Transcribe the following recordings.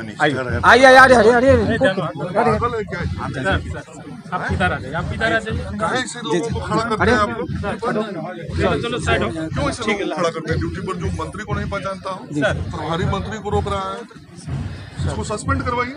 है। आइए आइए अरे अरे अरे पागल है क्या ये? आप इधर आ जाइए आप इधर आ जाइए। काहे से लोगों को खड़ा करते हैं आप लोग? चलो चलो साइड हो। क्यों ऐसे लोगों को खड़ा करते हैं? ड्यूटी पर जो मंत्री को नहीं पहचानता हूँ सर प्रभारी मंत्री को रोक रहा है। इसको सस्पेंड करवाइए।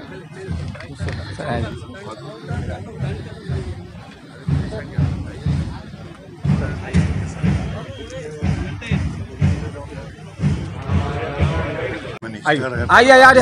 आइए आइए है आप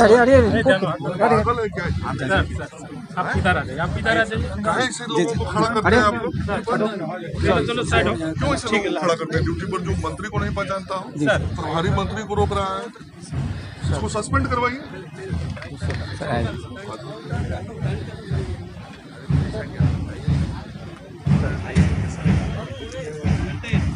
आ जाइए आप इधर आ जाइए काहे से लोगों को खड़ा करते हैं आप लोग चलो चलो साइड हो क्यों ऐसे लोगों को खड़ा करते हैं ड्यूटी पर जो मंत्री को नहीं पहचानता हूँ प्रभारी मंत्री को रोक रहा है इसको सस्पेंड करवाइए